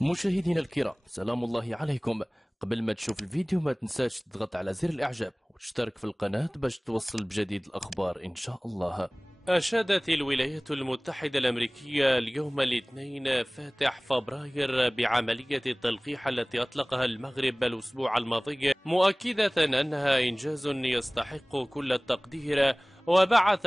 مشاهدينا الكرام سلام الله عليكم. قبل ما تشوف الفيديو ما تنساش تضغط على زر الإعجاب وتشترك في القناة باش توصل بجديد الأخبار إن شاء الله. أشادت الولايات المتحدة الأمريكية اليوم الاثنين فاتح فبراير بعملية التلقيح التي أطلقها المغرب الأسبوع الماضي مؤكدة أنها إنجاز يستحق كل التقدير وبعث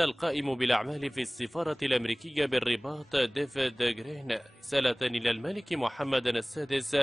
القائم بالأعمال في السفارة الأمريكية بالرباط ديفيد جرين رسالة إلى الملك محمد السادس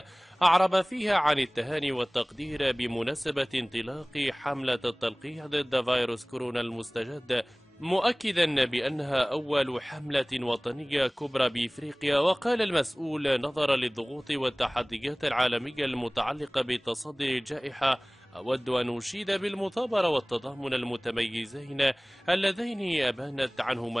أعرب فيها عن التهاني والتقدير بمناسبة انطلاق حملة التلقيح ضد فيروس كورونا المستجد مؤكدا بأنها أول حملة وطنية كبرى بإفريقيا. وقال المسؤول نظرا للضغوط والتحديات العالمية المتعلقة بتصدي الجائحة أود أن أشيد بالمثابرة والتضامن المتميزين اللذين أبانت عنهما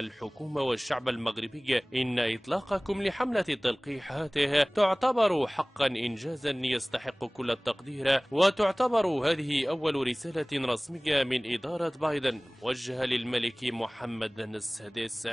الحكومة والشعب المغربي. إن إطلاقكم لحملة التلقيح هاته تعتبر حقا إنجازا يستحق كل التقدير وتعتبر هذه أول رسالة رسمية من إدارة بايدن. موجهة للملك محمد السادس.